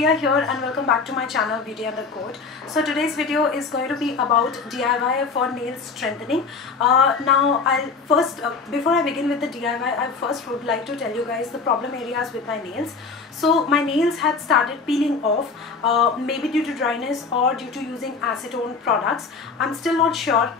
Shriya here and welcome back to my channel Beauty and the Code. So today's video is going to be about DIY for nail strengthening. Uh, now I'll first, uh, before I begin with the DIY, I first would like to tell you guys the problem areas with my nails. So my nails had started peeling off uh, maybe due to dryness or due to using acetone products. I'm still not sure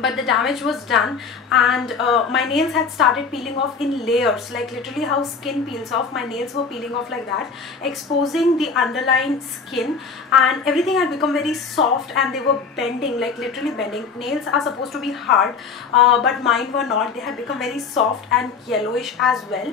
but the damage was done and uh, my nails had started peeling off in layers like literally how skin peels off my nails were peeling off like that exposing the underlying skin and everything had become very soft and they were bending like literally bending. Nails are supposed to be hard uh, but mine were not. They had become very soft and yellowish as well.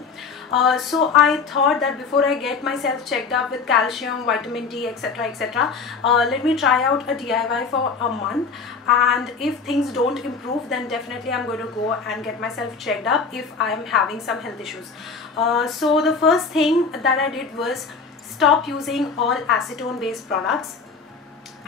Uh, so I thought that before I get myself checked up with calcium, vitamin D, etc, etc, uh, let me try out a DIY for a month. And if things don't improve then definitely I'm going to go and get myself checked up if I'm having some health issues. Uh, so the first thing that I did was stop using all acetone based products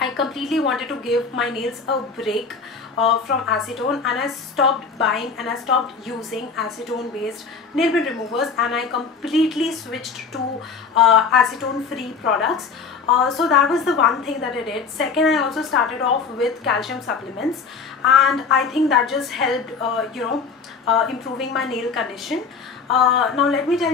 I completely wanted to give my nails a break uh, from acetone and I stopped buying and I stopped using acetone based nail removers and I completely switched to uh, acetone free products uh, so that was the one thing that I did. Second I also started off with calcium supplements and I think that just helped uh, you know uh, improving my nail condition. Uh, now let me tell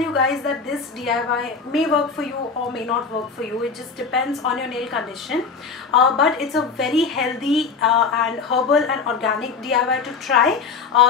you guys that this DIY may work for you or may not work for you. It just depends on your nail condition. Uh, but it's a very healthy and herbal and organic DIY to try.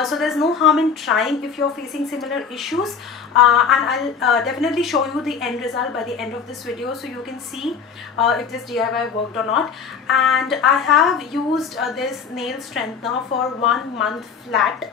So there's no harm in trying if you're facing similar issues uh, and I'll uh, definitely show you the end result by the end of this video so you can see if this DIY worked or not and I have used this nail strengthener for one month flat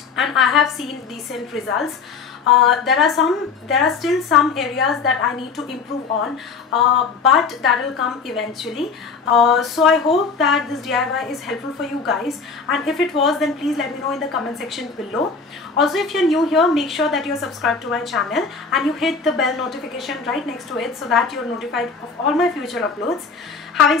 and I have seen decent results. Uh, there are some there are still some areas that I need to improve on uh, but that will come eventually. Uh, so I hope that this DIY is helpful for you guys. And if it was then please let me know in the comment section below. Also if you're new here make sure that you're subscribed to my channel and you hit the bell notification right next to it so that you're notified of all my future uploads. Having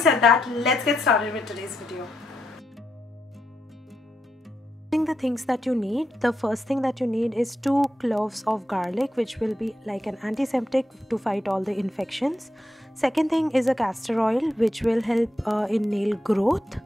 said that let's get started with today's video the things that you need the first thing that you need is two cloves of garlic which will be like an antiseptic to fight all the infections. Second thing is a castor oil which will help uh, in nail growth.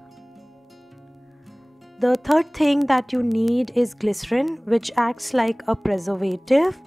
The third thing that you need is glycerin which acts like a preservative.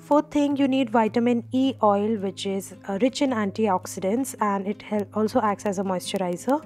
Fourth thing you need vitamin E oil which is uh, rich in antioxidants and it also acts as a moisturizer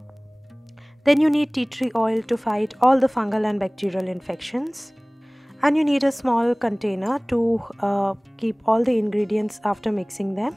then you need tea tree oil to fight all the fungal and bacterial infections. And you need a small container to uh, keep all the ingredients after mixing them.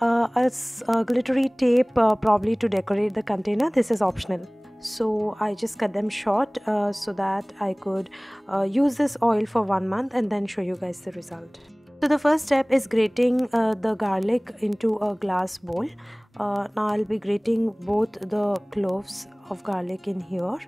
Uh, a, a, glittery tape uh, probably to decorate the container. This is optional. So I just cut them short uh, so that I could uh, use this oil for one month and then show you guys the result. So the first step is grating uh, the garlic into a glass bowl. Uh, now I'll be grating both the cloves of garlic in here.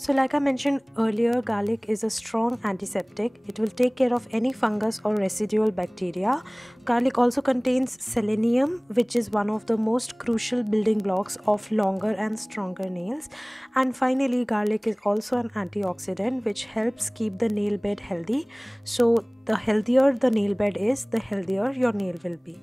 So like I mentioned earlier, garlic is a strong antiseptic. It will take care of any fungus or residual bacteria. Garlic also contains selenium, which is one of the most crucial building blocks of longer and stronger nails. And finally, garlic is also an antioxidant, which helps keep the nail bed healthy. So the healthier the nail bed is, the healthier your nail will be.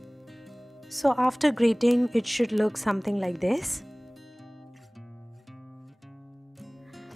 So after grating, it should look something like this.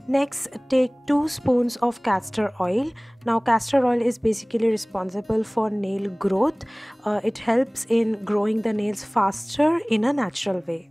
Next, take 2 spoons of castor oil. Now, castor oil is basically responsible for nail growth. Uh, it helps in growing the nails faster in a natural way.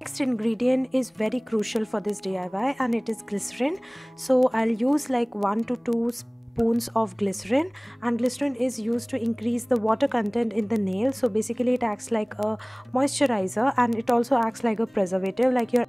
Next ingredient is very crucial for this DIY and it is glycerin. So, I'll use like 1 to 2 spoons of glycerin and glycerin is used to increase the water content in the nail. So basically it acts like a moisturizer and it also acts like a preservative like your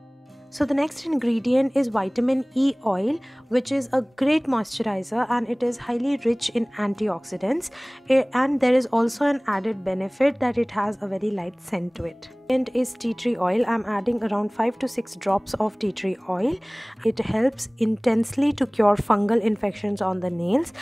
so the next ingredient is vitamin E oil which is a great moisturizer and it is highly rich in antioxidants eh, and there is also an added benefit that it has a very light scent to it. And is tea tree oil. I'm adding around 5 to 6 drops of tea tree oil. It helps intensely to cure fungal infections on the nails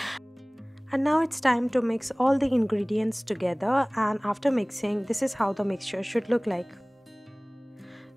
and now it's time to mix all the ingredients together and after mixing this is how the mixture should look like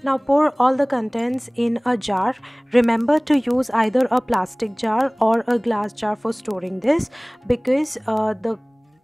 Now pour all the contents in a jar. Remember to use either a plastic jar or a glass jar for storing this because uh, the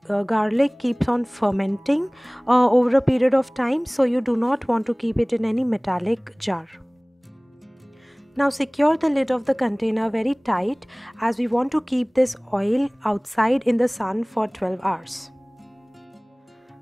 uh, garlic keeps on fermenting uh, over a period of time so you do not want to keep it in any metallic jar. Now secure the lid of the container very tight as we want to keep this oil outside in the sun for 12 hours.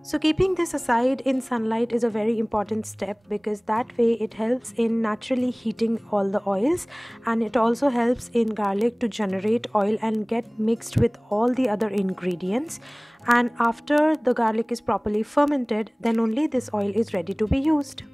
So keeping this aside in sunlight is a very important step because that way it helps in naturally heating all the oils and it also helps in garlic to generate oil and get mixed with all the other ingredients and after the garlic is properly fermented then only this oil is ready to be used.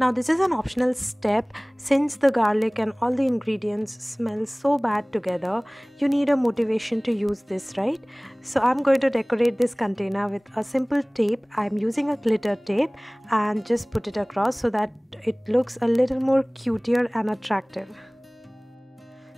Now this is an optional step since the garlic and all the ingredients smell so bad together you need a motivation to use this right. So I'm going to decorate this container with a simple tape. I'm using a glitter tape and just put it across so that it looks a little more cutier and attractive.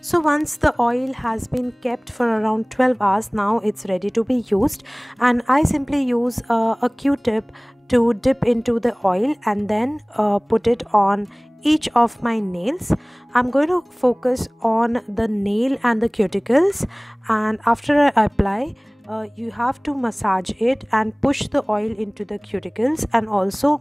So once the oil has been kept for around 12 hours now it's ready to be used and I simply use a q-tip to dip into the oil and then uh, put it on each of my nails. I'm going to focus on the nail and the cuticles. And after i apply uh, you have to massage it and push the oil into the cuticles and also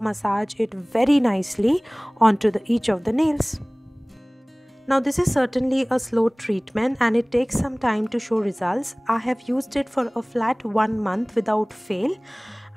massage it very nicely onto the each of the nails. Now this is certainly a slow treatment and it takes some time to show results. I have used it for a flat one month without fail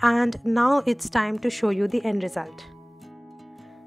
and now it's time to show you the end result.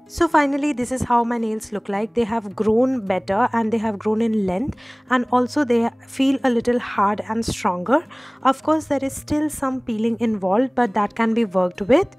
So finally this is how my nails look like. They have grown better and they have grown in length and also they feel a little hard and stronger. Of course there is still some peeling involved but that can be worked with.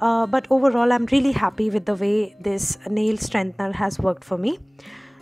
Uh, but overall I'm really happy with the way this nail strengthener has worked for me.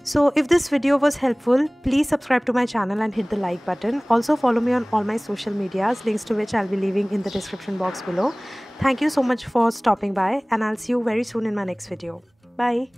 So if this video was helpful, please subscribe to my channel and hit the like button. Also follow me on all my social medias, links to which I'll be leaving in the description box below. Thank you so much for stopping by and I'll see you very soon in my next video. Bye.